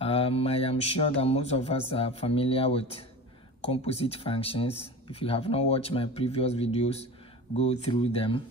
Um, I am sure that most of us are familiar with composite functions. If you have not watched my previous videos, go through them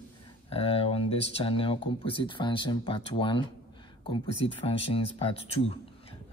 uh, on this channel. Composite function part 1, composite functions part 2.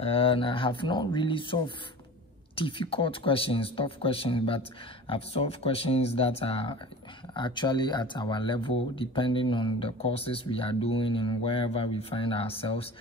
Uh, and I have not really solved difficult questions, tough questions, but I've solved questions that are actually at our level depending on the courses we are doing and wherever we find ourselves.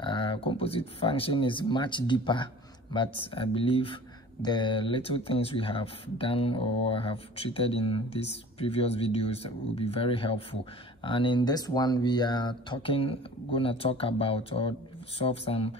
Uh, composite function is much deeper, but I believe the little things we have done or have treated in these previous videos will be very helpful. And in this one, we are talking, gonna talk about or solve some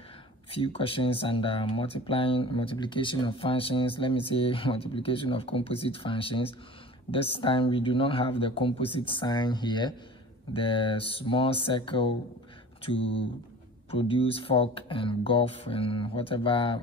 few questions and uh, multiplying multiplication of functions. Let me say multiplication of composite functions. This time we do not have the composite sign here. The small circle to produce fork and golf and whatever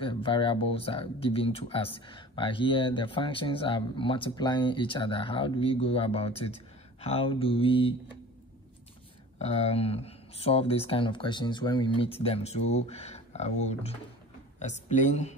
variables are given to us. But here the functions are multiplying each other. How do we go about it? How do we um, solve these kind of questions when we meet them? So i would explain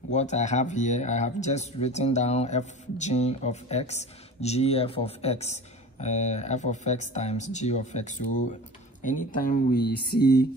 what i have here. I have just written down fg of x gf of x uh, f of x times g of x. So anytime we see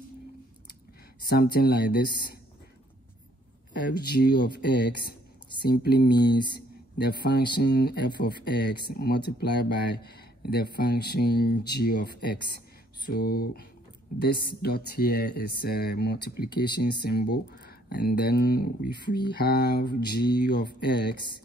something like this fg of x simply means the function f of x multiplied by the function g of x. So this dot here is a multiplication symbol. And then if we have g of x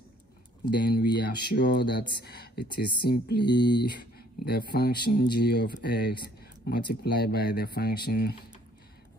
then we are sure that it is simply the function g of x multiplied by the function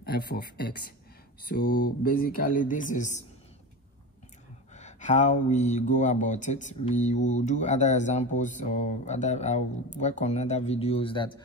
f of x. So basically this is how we go about it. We will do other examples or other i'll work on other videos that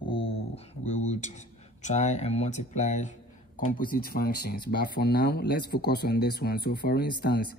we would try and multiply composite functions. But for now let's focus on this one. So for instance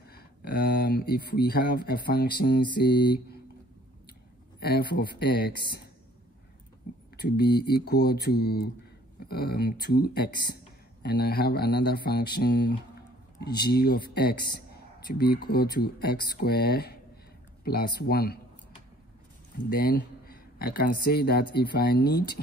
um, if we have a function say f of x to be equal to um, 2x and I have another function g of x to be equal to x squared plus 1 then I can say that if I need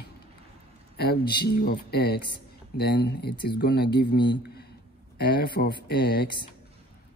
fg of x, then it is to give me f of x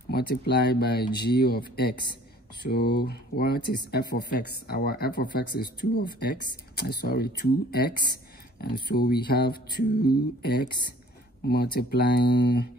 multiplied by g of x. So what is f of x? Our f of x is 2 of x, uh, sorry, 2x. And so we have 2x multiplying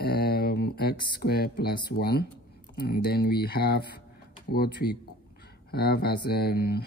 um, x squared plus 1. And then we have what we have as um,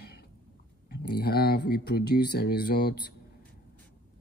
we have we produce a result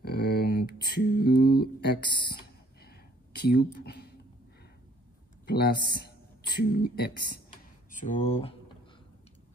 um, 2x cube plus 2x so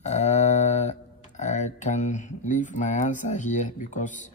uh, I can leave my answer here because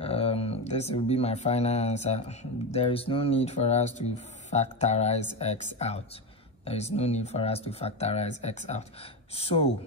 um, this will be my final answer. There is no need for us to factorize x out. There is no need for us to factorize x out. So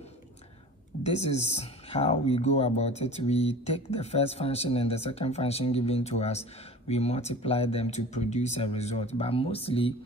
this is how we go about it. We take the first function and the second function given to us. We multiply them to produce a result. But mostly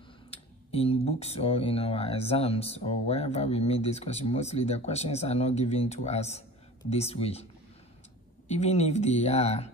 in books or in our exams or wherever we meet this question mostly the questions are not given to us this way. Even if they are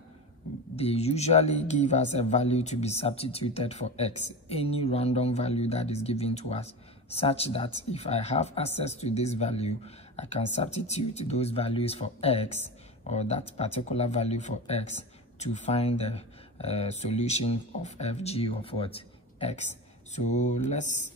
they usually give us a value to be substituted for x any random value that is given to us such that if i have access to this value I can substitute those values for x or that particular value for x to find the uh, solution of fg of what x so let's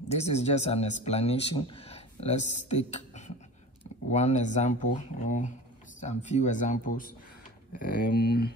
this is just an explanation let's take one example or some few examples um,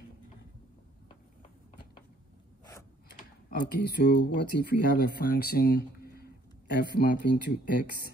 okay so what if we have a function f mapping to x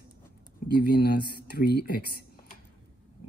giving us 3x.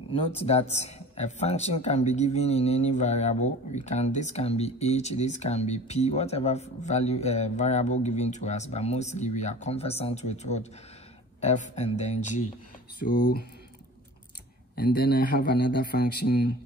Note that a function can be given in any variable. We can this can be h, this can be p, whatever value uh, variable given to us. But mostly we are conversant with what f and then g. So and then I have another function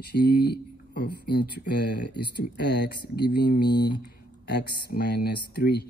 g of into uh, is to x giving me x minus 3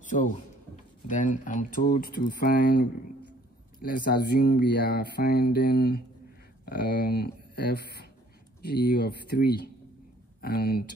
so then i'm told to find let's assume we are finding um, f g of 3 and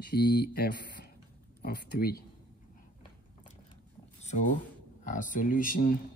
gf of 3 so our solution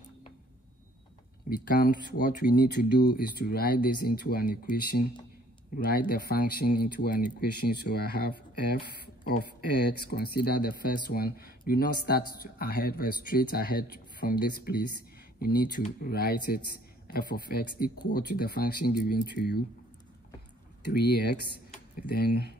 becomes what we need to do is to write this into an equation write the function into an equation. So i have f of x consider the first one. Do not start ahead or straight ahead from this place you need to write it f of x equal to the function given to you 3x then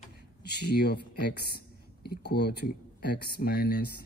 g of x equal to x minus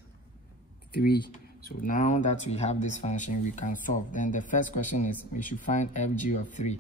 3 so now that we have this function we can solve. Then the first question is we should find fg of 3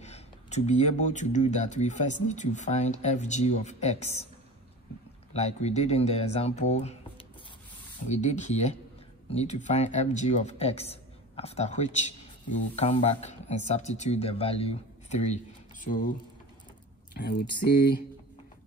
to be able to do that we first need to find fg of x. Like we did in the example we did here need to find fg of x after which you will come back and substitute the value 3 so i would say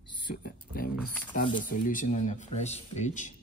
so let me start the solution on a fresh page.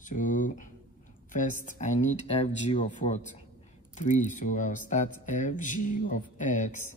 So first i need fg of what? 3 so i'll start fg of x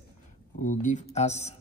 will give us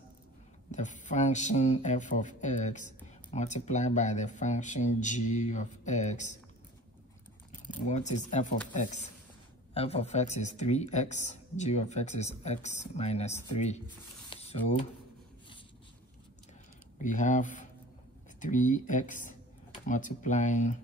the function f of x multiplied by the function g of x what is f of x? f of x is 3x g of x is x minus 3 so we have 3x multiplying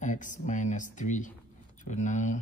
x minus 3 so now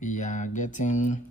we are getting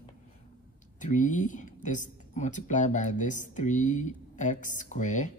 3 this multiplied by this 3x square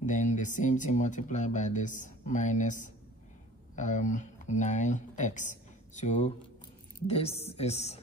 then the same thing multiplied by this minus um, 9x so this is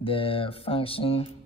the function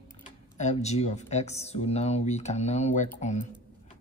fg of x. So now we can now work on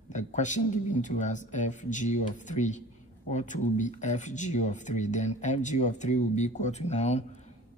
the question given to us fg of 3 what will be fg of 3 then fg of 3 will be equal to now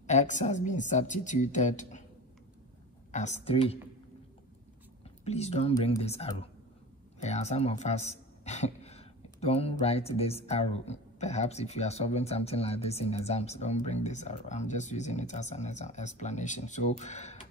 x has been substituted as 3 please don't bring this arrow. There are some of us don't write this arrow perhaps if you are solving something like this in exams don't bring this arrow i'm just using it as an explanation. So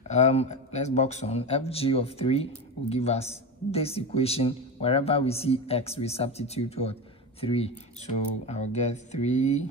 um, let's box on. Fg of 3 will give us this equation. Wherever we see x we substitute what? 3 so i'll get 3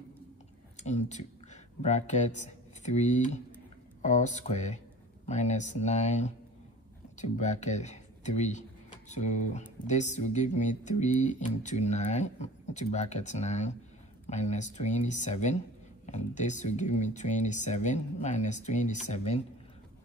into bracket 3 all square minus 9 to bracket 3 so this will give me 3 into 9 into bracket 9 minus 27 and this will give me 27 minus 27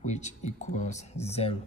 which equals 0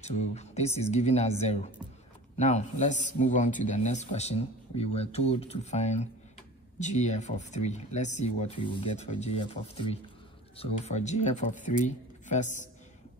so this is giving us 0 now let's move on to the next question. We were told to find gf of 3 let's see what we will get for gf of 3 so for gf of 3 first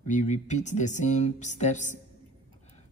we repeat the same steps.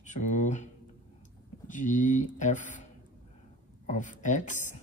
So gf of x.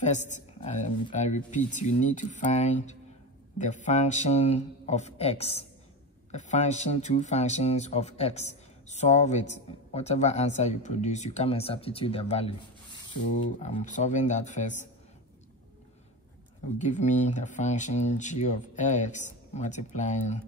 First um, i repeat you need to find the function of x the function two functions of x. Solve it. Whatever answer you produce you come and substitute the value. So i'm solving that first. Will give me the function g of x multiplying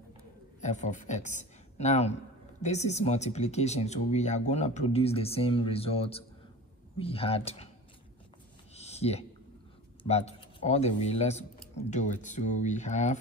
f of x. Now this is multiplication so we are going to produce the same result we had here. But all the way let's do it. So we have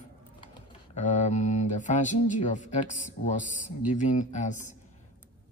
um, the function g of x was given as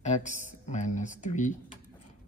x minus 3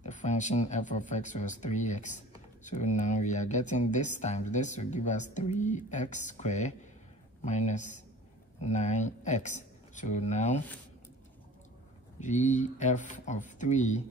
the function f of x was 3x so now we are getting this times this. Will give us 3x square minus 9x so now gf of 3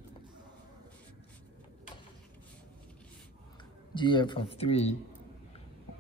gf of 3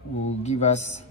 will give us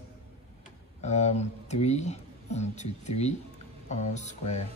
um, 3 into 3 all square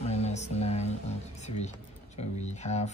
minus 9 into 3 so we have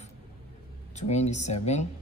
27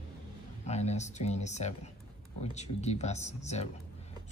minus 27 which will give us 0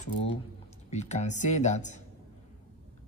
so we can say that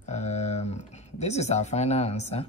um, this is our final answer.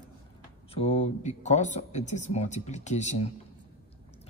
So because it is multiplication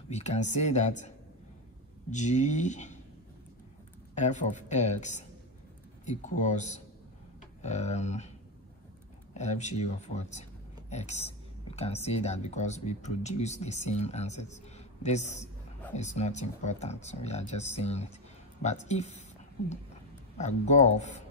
we can say that g f of x equals um, fg of what? X. We can see that because we produce the same answers. This is not important. So we are just seeing it. But if a golf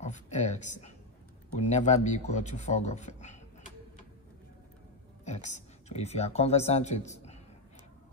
of x will never be equal to 4 of x. So if you are conversant with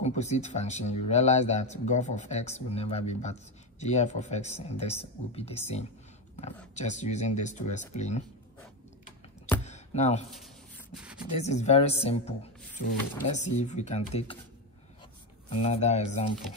composite function. You realize that golf of x will never be but gf of x and this will be the same. I'm just using this to explain. Now this is very simple. So let's see if we can take another example.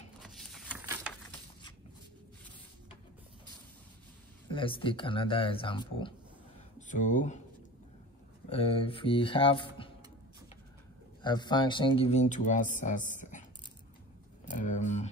Let's take another example. So uh, if we have a function given to us as um,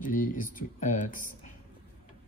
g is to x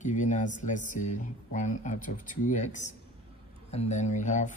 giving us let's say 1 out of 2x and then we have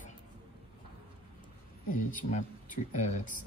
h map to x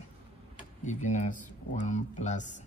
giving us 1 plus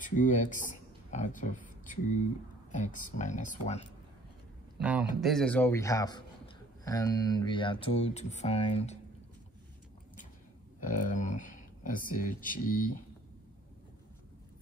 2x out of 2x minus 1 now this is all we have. And we are told to find um, g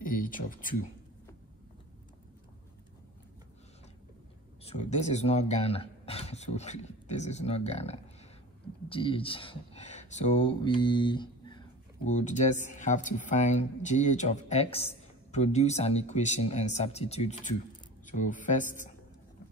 h of 2 so this is not Ghana. So this is not Ghana. GH so we would just have to find GH of X produce an equation and substitute 2 so first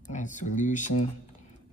my solution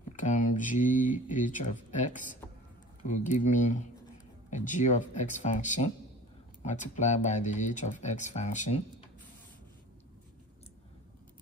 become gh of x will give me a g of x function multiplied by the h of x function.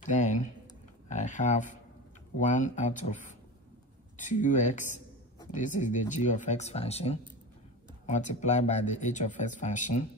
Then I have 1 out of 2x this is the g of x function multiplied by the h of x function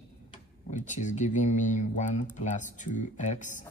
which is giving me 1 plus 2x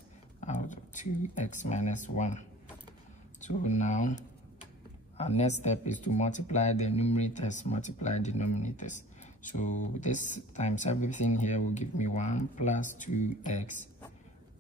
out of 2x minus 1 so now our next step is to multiply the numerators multiply denominators so this times everything here will give me 1 plus 2x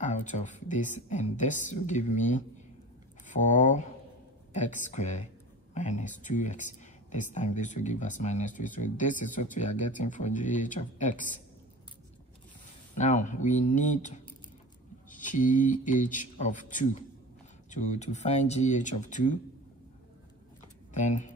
out of this and this will give me 4x squared minus 2x this time this will give us minus 2 so this is what we are getting for gh of x. Now we need gh of 2 to to find gh of 2 then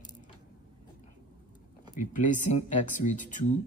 replacing x with 2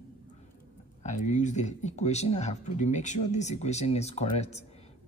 I use the equation I have produced. Make sure this equation is correct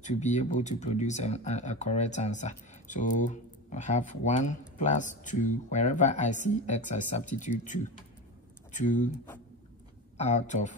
to be able to produce a, a, a correct answer. So I have 1 plus 2 wherever I see x I substitute 2 2 out of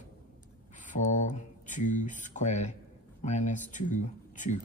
4 2 square minus 2 2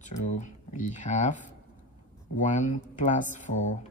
so we have 1 plus 4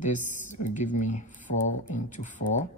this will give me 4 into 4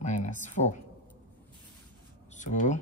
minus 4 so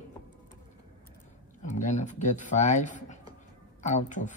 I'm gonna get 5 out of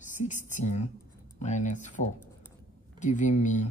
16 minus 4 giving me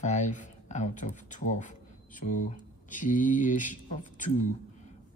5 out of 12 so GH of 2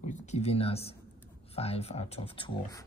is giving us 5 out of 12